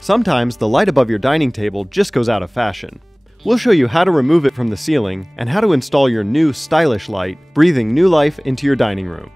Sometimes the light above your dining table just goes out of fashion. We'll show you how to remove it from the ceiling and how to install your new stylish light, breathing new life into your dining room.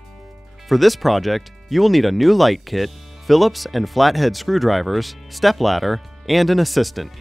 For this project, you will need a new light kit, Phillips and flathead screwdrivers, stepladder, and an assistant.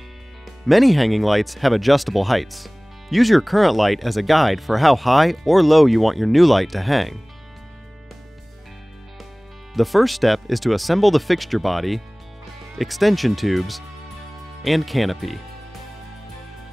Many hanging lights have adjustable heights. Use your current light as a guide for how high or low you want your new light to hang. The first step is to assemble the fixture body, extension tubes, and canopy.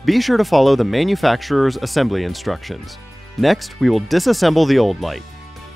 Be sure to follow the manufacturer's assembly instructions. Next, we will disassemble the old light.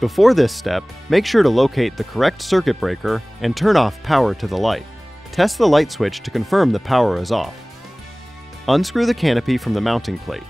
Before this step, make sure to locate the correct circuit breaker and turn off power to the light. Test the light switch to confirm the power is off. Unscrew the canopy from the mounting plate.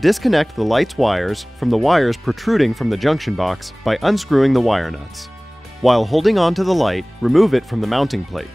Disconnect the light's wires from the wires protruding from the junction box by unscrewing the wire nuts. While holding on to the light, remove it from the mounting plate.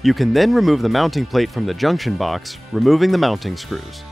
You can then remove the mounting plate from the junction box, removing the mounting screws.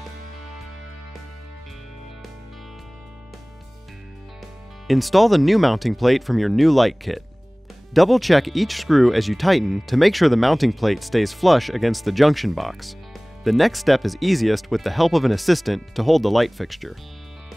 Install the new mounting plate from your new light kit. Double check each screw as you tighten to make sure the mounting plate stays flush against the junction box. The next step is easiest with the help of an assistant to hold the light fixture.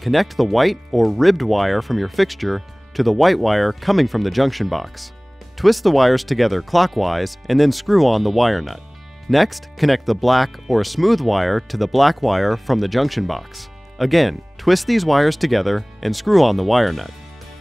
Connect the white or ribbed wire from your fixture to the white wire coming from the junction box. Twist the wires together clockwise and then screw on the wire nut. Next, connect the black or smooth wire to the black wire from the junction box. Again, twist these wires together and screw on the wire nut.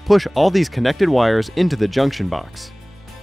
Push all these connected wires into the junction box.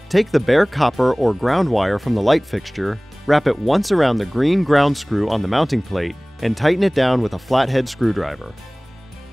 Take the bare copper or ground wire from the light fixture Wrap it once around the green ground screw on the mounting plate and tighten it down with a flathead screwdriver.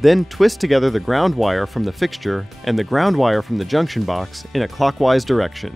Then twist together the ground wire from the fixture and the ground wire from the junction box in a clockwise direction.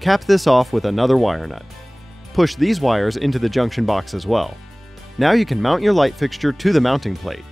Cap this off with another wire nut. Push these wires into the junction box as well. Now you can mount your light fixture to the mounting plate.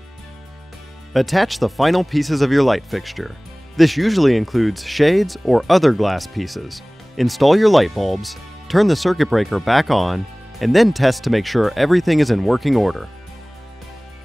Attach the final pieces of your light fixture. This usually includes shades or other glass pieces. Install your light bulbs, turn the circuit breaker back on, and then test to make sure everything is in working order.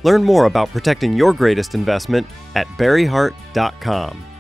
Learn more about protecting your greatest investment at berryhart.com.